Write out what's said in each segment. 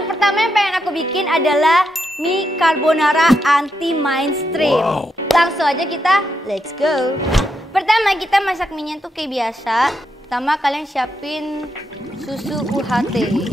menu pertama yang pengen aku bikin adalah mie carbonara anti mainstream. Wow. Langsung aja kita let's go. Pertama kita masak mie tuh kayak biasa. Pertama kalian siapin susu UHT.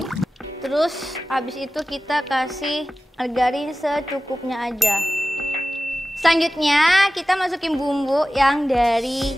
Terus habis itu kita kasih margarin secukupnya aja. Selanjutnya kita masukin bumbu yang dari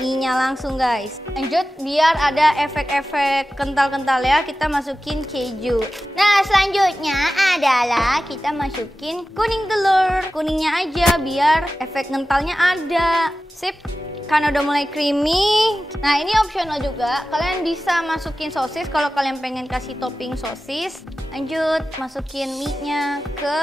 mie-nya langsung guys. Lanjut biar ada efek-efek kental-kental ya, kita masukin keju. Nah selanjutnya adalah kita masukin kuning telur. Kuningnya aja biar efek kentalnya ada. Sip karena udah mulai creamy. Nah ini optional juga, kalian bisa masukin sosis kalau kalian pengen kasih topping sosis. Lanjut masukin mie-nya ke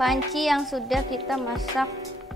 panci yang sudah kita masak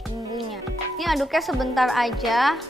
bumbunya. Ini aduknya sebentar aja.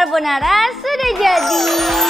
Carbonara sudah jadi.